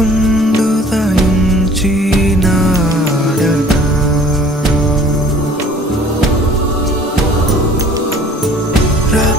రక్షకుండు దయించినాడట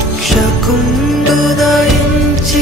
రక్షకుండు దయించినాడు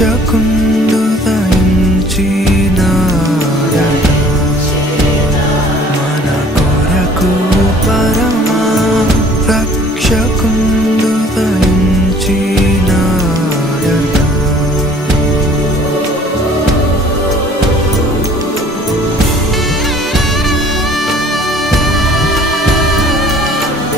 조금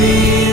be